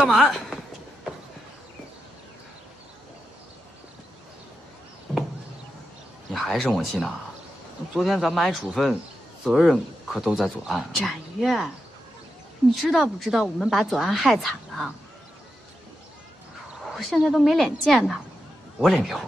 大满。你还生我气呢？昨天咱们挨处分，责任可都在左岸。展越，你知道不知道我们把左岸害惨了？我现在都没脸见他。我脸皮厚，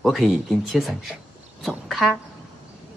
我可以给你切三只。走开，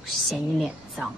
嫌你脸脏。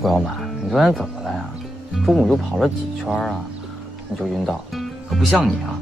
顾小满，你昨天怎么了呀？中午就跑了几圈啊，你就晕倒了，可不像你啊。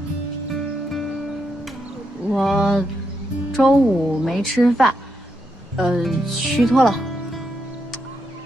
我周五没吃饭，呃，虚脱了。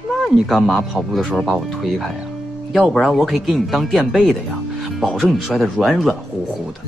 那你干嘛跑步的时候把我推开呀？要不然我可以给你当垫背的呀，保证你摔得软软乎乎的。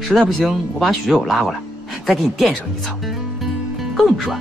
实在不行，我把许友拉过来，再给你垫上一层，更软。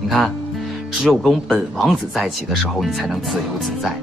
你看。只有跟本王子在一起的时候，你才能自由自在。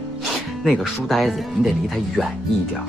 那个书呆子，你得离他远一点儿。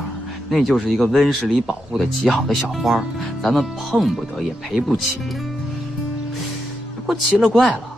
那就是一个温室里保护的极好的小花，咱们碰不得也赔不起。不过奇了怪了，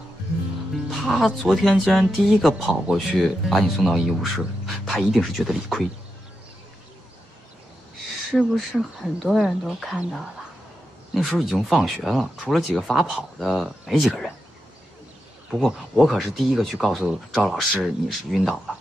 他昨天竟然第一个跑过去把你送到医务室，他一定是觉得理亏。是不是很多人都看到了？那时候已经放学了，除了几个罚跑的，没几个人。不过我可是第一个去告诉赵老师你是晕倒了。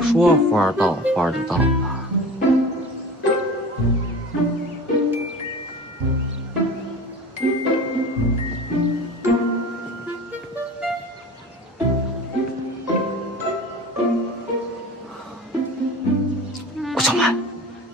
说花到花就到了。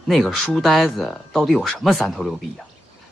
那个书呆子到底有什么三头六臂呀？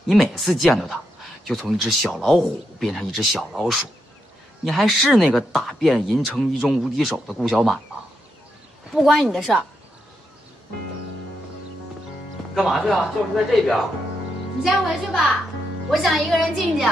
你每次见到他，就从一只小老虎变成一只小老鼠。你还是那个打遍银城一中无敌手的顾小满吗？不关你的事儿。干嘛去啊？教室在这边。你先回去吧，我想一个人静静。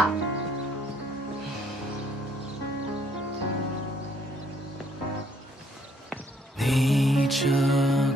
逆着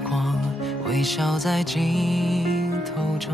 光。微笑在镜头中，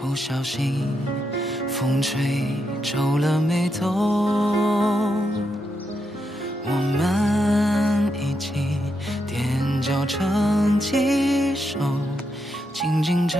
不小心风吹皱了眉头。我们一起踮脚撑起手，静静着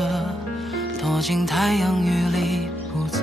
躲进太阳雨里不走。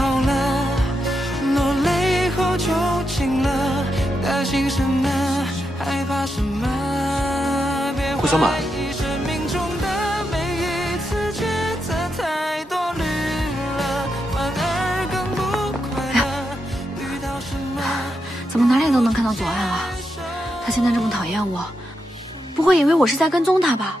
我是在跟踪他吧？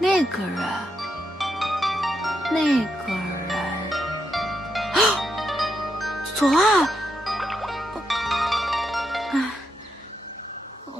那个人，那个人，左岸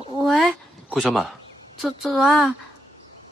喂。顾小满，左左岸，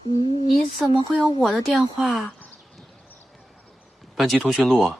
你怎么会有我的电话？班级通讯录。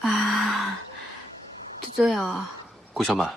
啊，对啊。顾小满，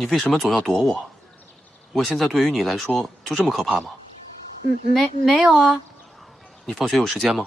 你为什么总要躲我？我现在对于你来说就这么可怕吗？嗯，没没有啊。你放学有时间吗？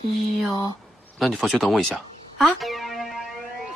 有。那你放学等我一下。啊？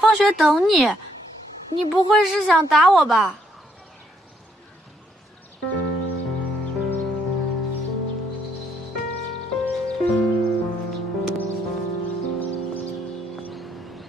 放学等你？你不会是想打我吧？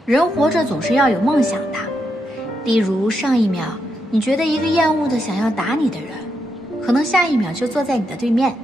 人活着总是要有梦想的，例如上一秒你觉得一个厌恶的想要打你的人，可能下一秒就坐在你的对面，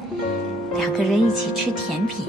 两个人一起吃甜品，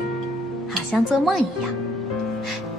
好像做梦一样。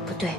不对，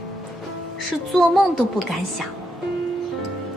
是做梦都不敢想。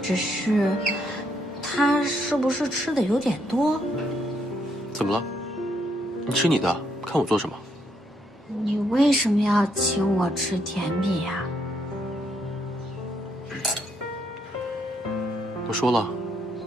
只是，他是不是吃的有点多？怎么了？你吃你的，看我做什么？你为什么要请我吃甜品呀？我说了，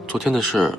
昨天的事，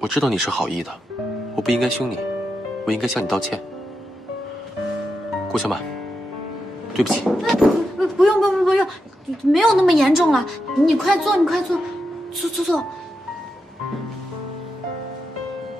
我知道你是好意的，我不应该凶你，我应该向你道歉。顾小满，对不起。不不用不不不用，没有那么严重了。你快坐，你快坐，坐坐坐。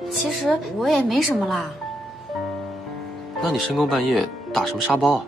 其实我也没什么啦。那你深更半夜打什么沙包啊？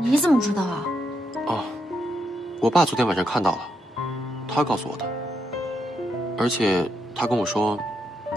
你怎么知道啊？哦，我爸昨天晚上看到了，他告诉我的。而且他跟我说，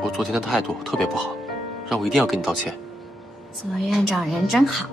我昨天的态度特别不好，让我一定要跟你道歉。左院长人真好。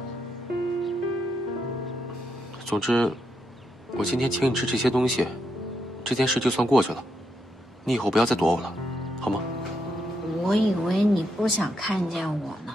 总之，我今天请你吃这些东西，这件事就算过去了。你以后不要再躲我了，好吗？我以为你不想看见我呢。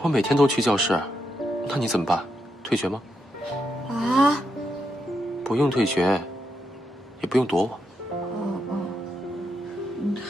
我每天都去教室，那你怎么办？退学吗？啊？不用退学，也不用躲我。哦哦。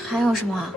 还有什么？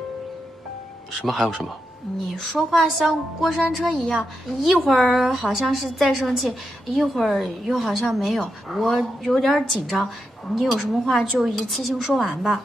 什么还有什么？你说话像过山车一样，一会儿好像是在生气，一会儿又好像没有。我有点紧张，你有什么话就一次性说完吧。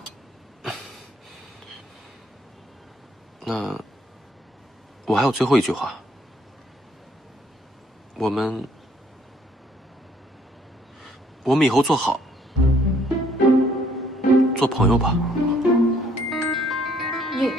那我还有最后一句话，我们我们以后做好做朋友吧。你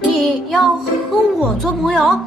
你要和我做朋友？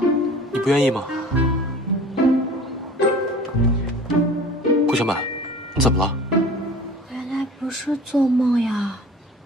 你不愿意吗？顾小满，你怎么了？原来不是做梦呀。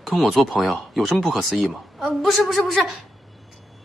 跟我做朋友有这么不可思议吗？呃，不是不是不是。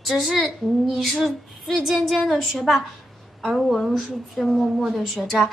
只是你是最尖尖的学霸，而我又是最默默的学渣，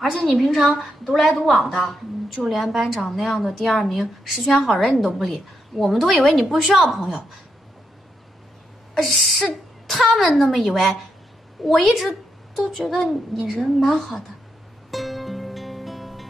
而且你平常独来独往的，就连班长那样的第二名、十全好人你都不理，我们都以为你不需要朋友。是他们那么以为，我一直都觉得你人蛮好的。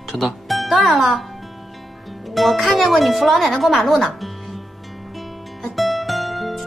真的？当然了，我看见过你扶老奶奶过马路呢。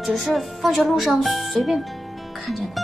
只是放学路上随便看见的，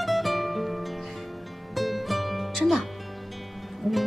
真的，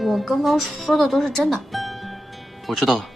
我刚刚说的都是真的。我知道了。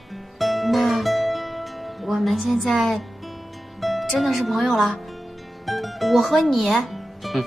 那我们现在真的是朋友了，我和你。嗯，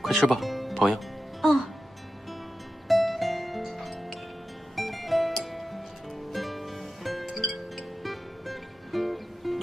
快吃吧，朋友。嗯。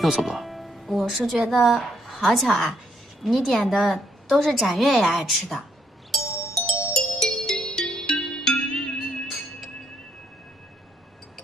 又怎么了？我是觉得好巧啊，你点的都是展月也爱吃的。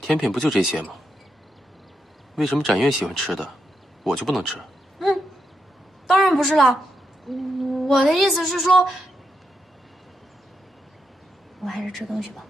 甜品不就这些吗？为什么展月喜欢吃的，我就不能吃？嗯，当然不是了。我的意思是说，我还是吃东西吧。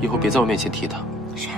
以后别在我面前提他。谁？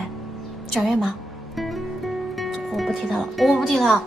展月吗？我不提他了，我不提他，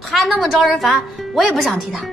他那么招人烦，我也不想提他，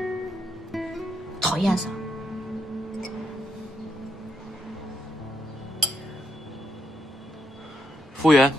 讨厌死了。服务员，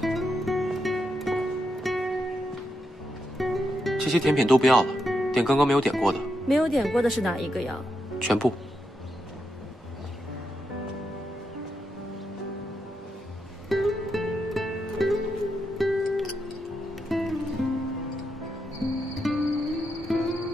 这些甜品都不要了，点刚刚没有点过的。没有点过的是哪一个呀？全部。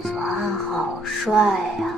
左岸好帅呀，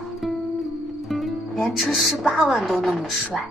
连吃十八碗都那么帅。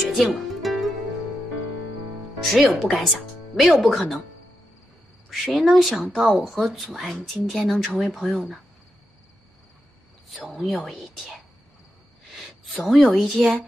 决定了，只有不敢想，没有不可能。谁能想到我和左岸今天能成为朋友呢？总有一天，总有一天。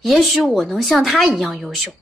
也许我能像他一样优秀。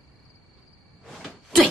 对，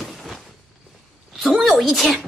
总有一天。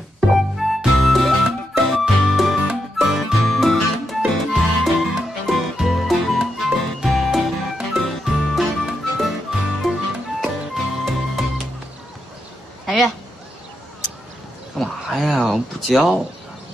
干嘛呀？不叫，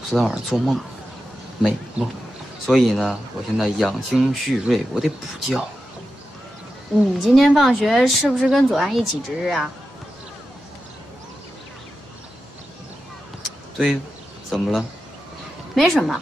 昨天晚上做梦。美梦？所以呢，我现在养精蓄锐，我得补觉。你今天放学是不是跟左岸一起值日啊？对，怎么了？没什么，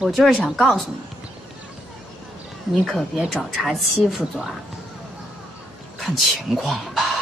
我就是想告诉你，你可别找茬欺负左岸。看情况吧。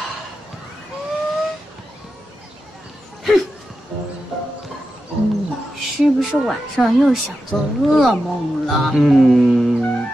你是不是晚上又想做噩梦了？嗯，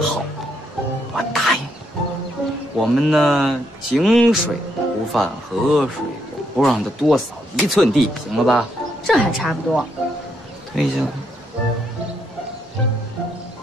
好，我答应你。我们呢，井水不犯河水，不让他多扫一寸地，行了吧？这还差不多。退下。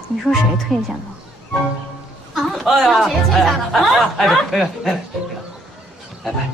你说谁退下了？啊？哎呀，谁退下了？啊？哎，那个，哎，那个，拜拜。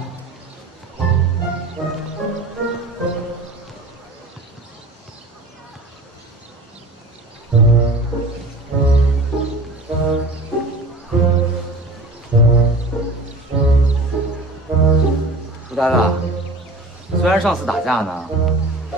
上次打架呢，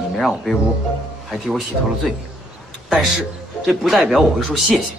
你没让我背锅，还替我洗脱了罪名，但是这不代表我会说谢谢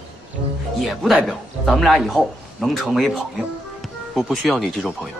你，也不代表咱们俩以后能成为朋友。我不需要你这种朋友。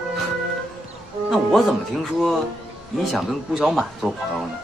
那我怎么听说你想跟顾小满做朋友呢？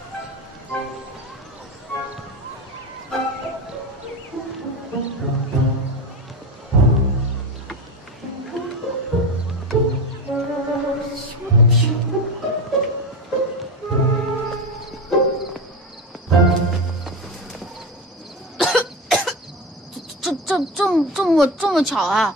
我这么巧啊！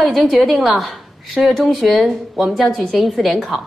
校已经决定了，十月中旬我们将举行一次联考。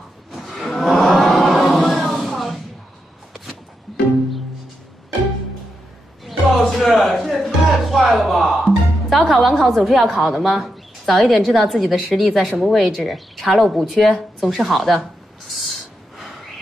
老师，这也太快了吧！早考晚考总是要考的嘛，早一点知道自己的实力在什么位置，查漏补缺总是好的。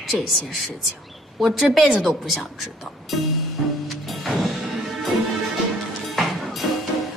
这些事情我这辈子都不想知道。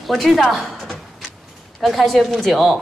我知道，刚开学不久，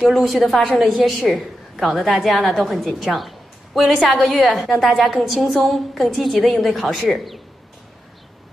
又陆续的发生了一些事，搞得大家呢都很紧张。为了下个月让大家更轻松、更积极的应对考试，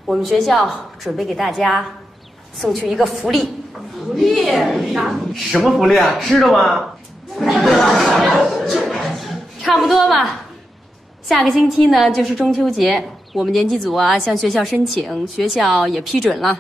我们学校准备给大家送去一个福利。福利什么福利啊？吃的吗？差不多吧。下个星期呢就是中秋节，我们年级组啊向学校申请，学校也批准了，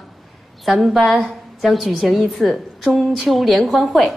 咱们班将举行一次中秋联欢会。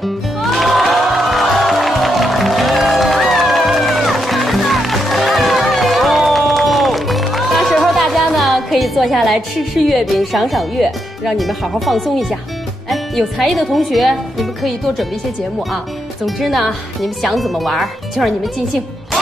到时候大家呢可以坐下来吃吃月饼，赏赏月，让你们好好放松一下。哎，有才艺的同学，你们可以多准备一些节目啊。总之呢，你们想怎么玩就让你们尽兴。好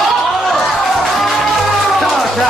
张老师，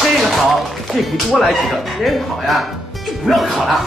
这个好，这可以多来几个。联考呀，就不要考了。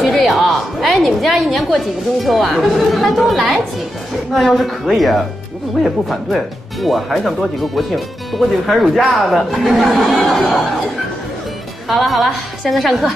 徐志友，哎，你们家一年过几个中秋啊？还多来几个。那要是可以，我也不反对。我还想多几个国庆，多几个寒暑假呢。好了好了，现在上课。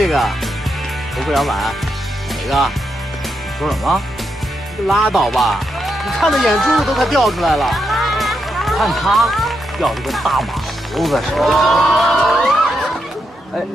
这个不会摇满，哪个？说什么？你拉倒吧！你看那眼珠子都快掉出来了。看他掉的跟大马猴子似的。哎，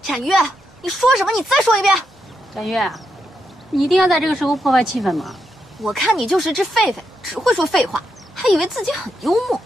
展越，你说什么？你再说一遍。展越，你一定要在这个时候破坏气氛吗？我看你就是只狒狒，只会说废话，还以为自己很幽默。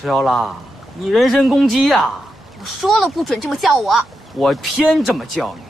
石瑶拉，你人身攻击呀、我说了不准这么叫我。我偏这么叫你，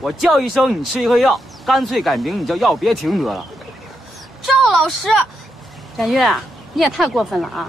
我叫一声你吃一颗药，干脆改名你叫药别停得了。赵老师，展月，你也太过分了啊！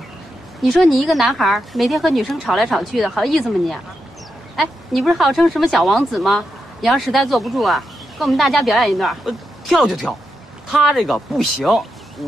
你说你一个男孩，每天和女生吵来吵去的，好意思吗你？哎，你不是号称什么小王子吗？你要实在坐不住啊，跟我们大家表演一段。呃，跳就跳，他这个不行，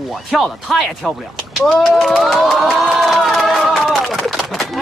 我跳的他也跳不了。你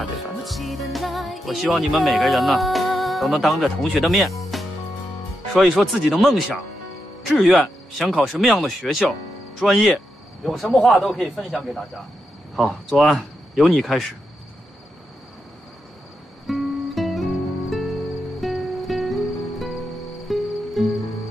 话得。我希望你们每个人呢，都能当着同学的面，说一说自己的梦想、志愿，想考什么样的学校、专业，有什么话都可以分享给大家。好，左安，由你开始。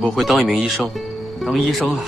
我会当一名医生。当医生啊，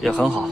也很好。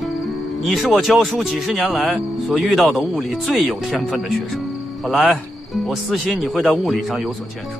你是我教书几十年来所遇到的物理最有天分的学生。本来我私心你会在物理上有所建树，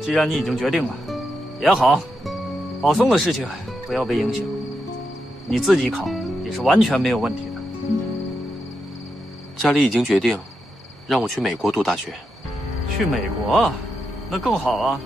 既然你已经决定了，也好。保送的事情不要被影响，你自己考也是完全没有问题的。家里已经决定，让我去美国读大学。去美国，那更好啊。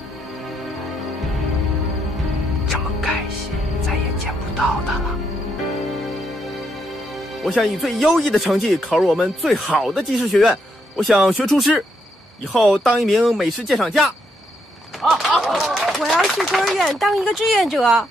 这么开心，再也见不到他了。我想以最优异的成绩考入我们最好的技师学院。我想学厨师，以后当一名美食鉴赏家。我要去孤儿院当一个志愿者。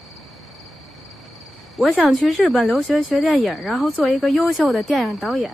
我想去日本留学学电影，然后做一个优秀的电影导演。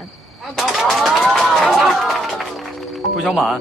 顾小满，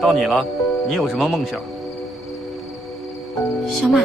到你了，你有什么梦想？小满，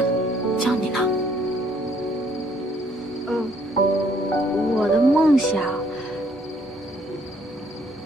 叫你呢。嗯，我的梦想，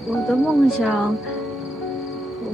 我的梦想，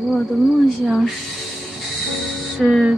我的梦想是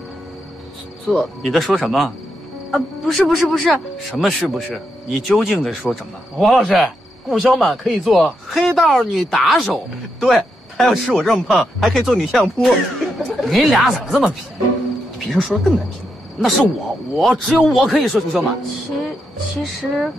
做你在说什么？啊，不是不是不是，什么是不是？你究竟在说什么？王老师，顾小满可以做黑道女打手，对她要吃我这么胖，还可以做女相扑。你俩怎么这么贫？别人说的更难听。那是我，我只有我可以说顾小满。其其实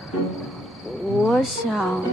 我想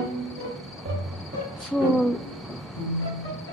做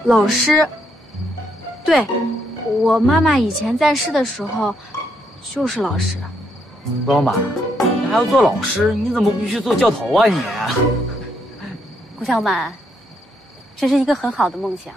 老师。对，我妈妈以前在世的时候就是老师。顾小满，你还要做老师？你怎么不去做教头啊你？顾小满，这是一个很好的梦想，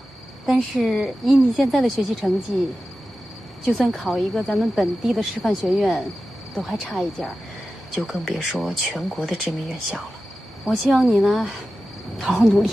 但是以你现在的学习成绩，就算考一个咱们本地的师范学院，都还差一截儿，就更别说全国的知名院校了。我希望你呢，好好努力。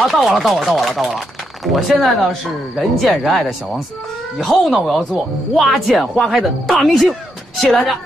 啊，到我了，到我，到我了，到我了！我现在呢是人见人爱的小王子，以后呢我要做花见花开的大明星。谢谢大家。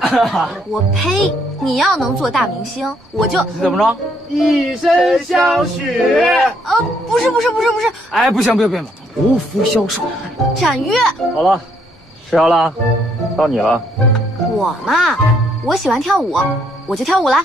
我呸！你要能做大明星，我就你怎么着？以身相许。呃，不是不是不是不是，哎，不行不行不行，无福消受。展越，好了，吃着了，到你了。我嘛，我喜欢跳舞，我就跳舞了。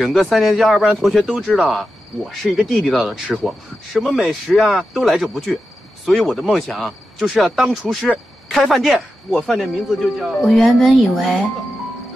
整个三年级二班同学都知道啊，我是一个地地道道的吃货，什么美食啊都来者不拒。所以我的梦想啊，就是要当厨师，开饭店。我饭店名字就叫……我原本以为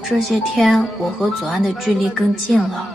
这些天我和左岸的距离更近了，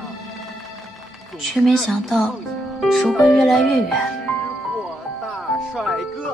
却没想到只会越来越远。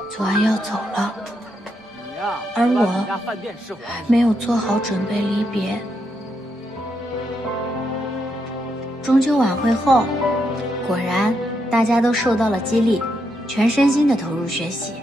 左岸要走了，而我没有做好准备离别。中秋晚会后，果然大家都受到了激励，全身心的投入学习。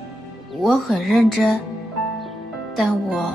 我很认真，但我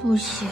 不行。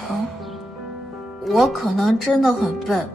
我可能真的很笨，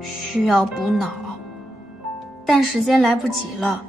需要补脑，但时间来不及了，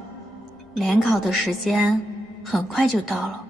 联考的时间很快就到了。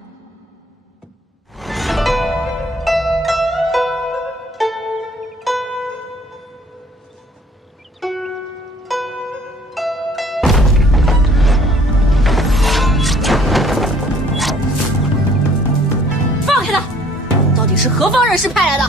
是何方人士派来的？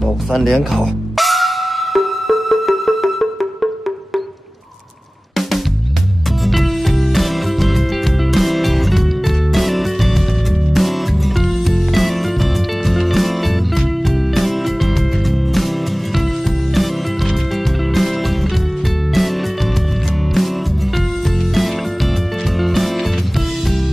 高三联考，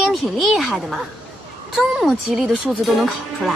大明星挺厉害的嘛，这么吉利的数字都能考出来。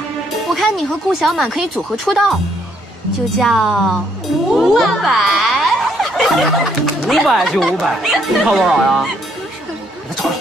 我看你和顾小满可以组合出道，就叫五百。五百就五百，你考多少呀？给他找找。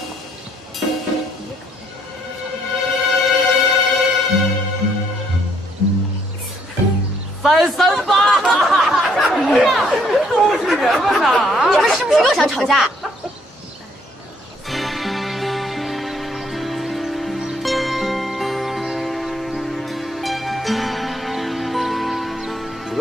三三八，都是人们呐！你们是不是又想吵架？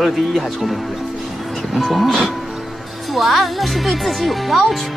得了第一还愁没回来，挺能装啊！左岸那是对自己有要求，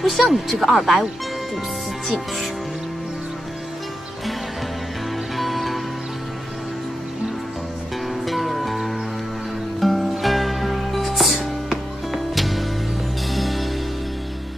不像你这个二百五。不思进取。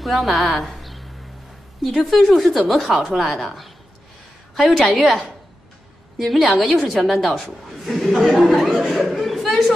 顾小满，你这分数是怎么考出来的？还有展越，你们两个又是全班倒数，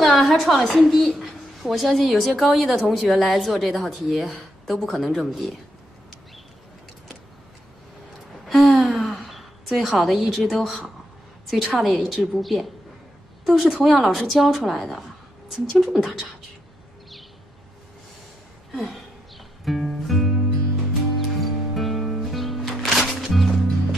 分数呢还创了新低。我相信有些高一的同学来做这道题都不可能这么低。哎呀，最好的一直都好，最差的也一直不变，都是同样老师教出来的，怎么就这么大差距？哎。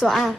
左岸，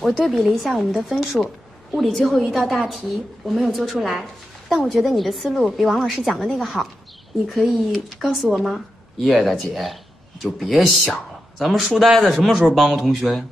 我对比了一下我们的分数，物理最后一道大题我没有做出来，但我觉得你的思路比王老师讲的那个好，你可以告诉我吗？叶大姐，你就别想了，咱们书呆子什么时候帮过同学呀？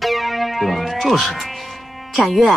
对吧？就是。展越，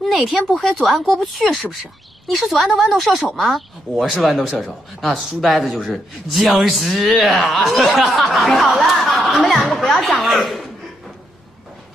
你哪天不黑左岸过不去是不是？你是左岸的豌豆射手吗？我是豌豆射手，那书呆子就是僵尸啊！好了，你们两个不要讲了。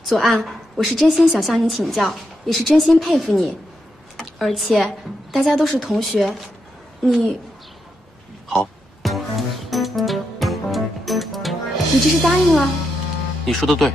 左岸，我是真心想向你请教，也是真心佩服你，而且大家都是同学，你好，你这是答应了？你说的对，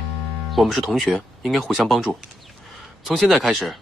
我们是同学，应该互相帮助。从现在开始，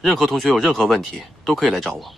任何同学有任何问题都可以来找我，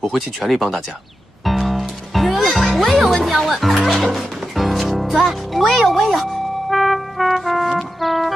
我会尽全力帮大家。我也有问题要问。左岸，我也有，我也有。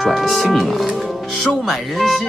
转性了，收买人心。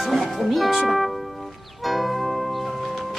行我们也去吧。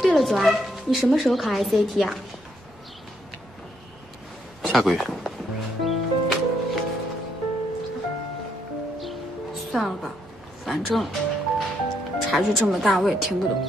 对了，左安，你什么时候考 SAT 啊？下个月。算了吧，反正差距这么大，我也听不懂。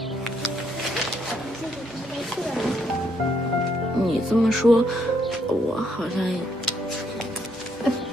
你这么说，我好像也……哎，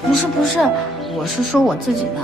不是不是，我是说我自己呢。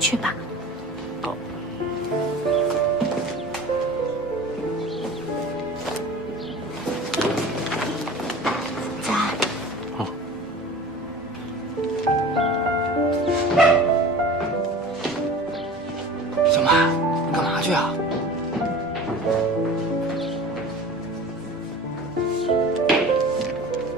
去吧。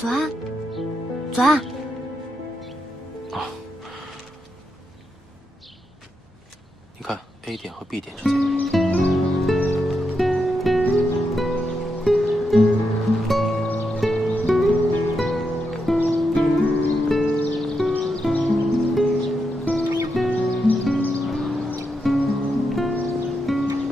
左岸，左岸，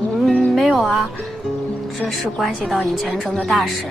嗯，没有啊，这是关系到你前程的大事。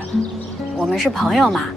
我们是朋友嘛，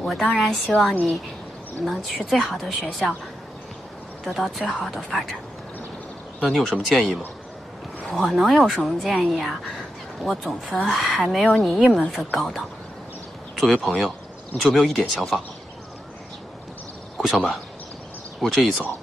我当然希望你能去最好的学校，得到最好的发展。那你有什么建议吗？我能有什么建议啊？我总分还没有你一门分高呢。作为朋友，你就没有一点想法吗？顾小满，我这一走，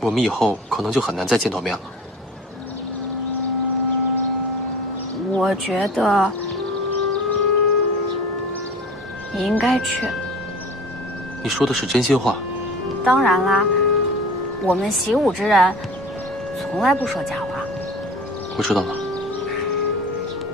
我们以后可能就很难再见到面了。我觉得你应该去。你说的是真心话。当然啦，我们习武之人从来不说假话。我知道了。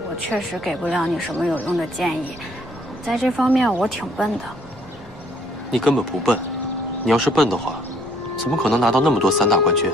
我确实给不了你什么有用的建议，在这方面我挺笨的。你根本不笨，你要是笨的话，怎么可能拿到那么多散打冠军？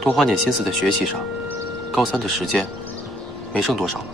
多花点心思在学习上，高三的时间没剩多少了。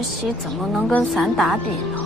学习怎么能跟散打比呢？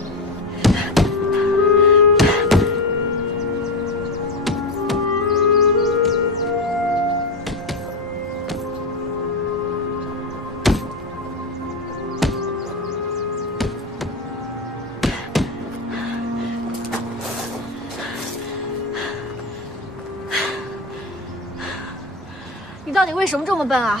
这么笨啊？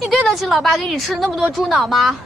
你对得起老爸给你吃了那么多猪脑吗？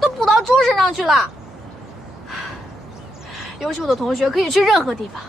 都补到猪身上去了。优秀的同学可以去任何地方，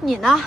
你呢？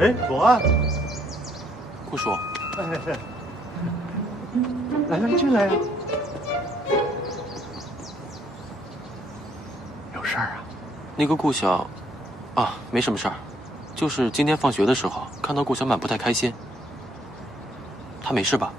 哎，左岸，顾叔，哎，来来，进来呀。有事儿啊？那个顾小，啊，没什么事儿，就是今天放学的时候看到顾小满不太开心。他没事吧？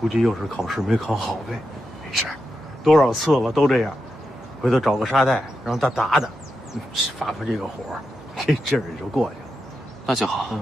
估计又是考试没考好呗。没事儿，多少次了都这样。回头找个沙袋让他打打，嗯发发这个火，这劲儿也就过去了。那就好。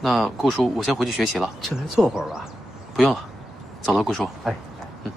那顾叔，我先回去学习了。进来坐会儿吧。不用了，走了，顾叔。哎，哎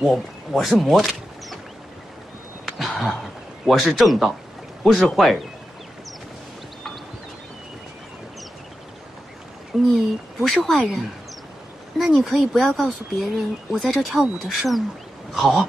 我我是魔，我是正道，不是坏人。你不是坏人，那你可以不要告诉别人我在这跳舞的事儿吗？好啊，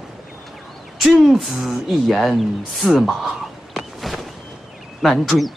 君子一言，驷马难追。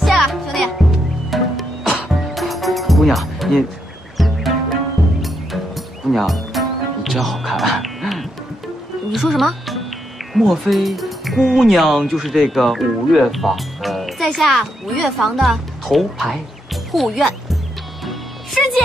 谢了，兄弟。姑娘，你，姑娘，你真好看。你说什么？莫非姑娘就是这个五月坊的在下五月坊的头牌？护院师姐，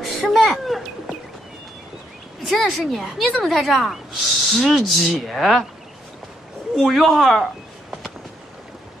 师妹，真的是你？你怎么在这儿？师姐，护院儿。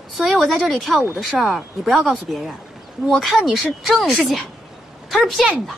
所以我在这里跳舞的事儿，你不要告诉别人。我看你是正师姐，他是骗你的，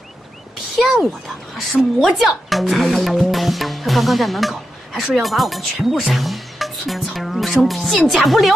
骗我的，他是魔教。他刚刚在门口还说要把我们全部杀了，寸草不生，片甲不留。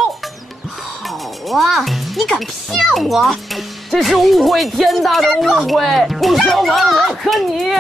好啊，你敢骗我？这是误会，天大的误会！顾小满，我和你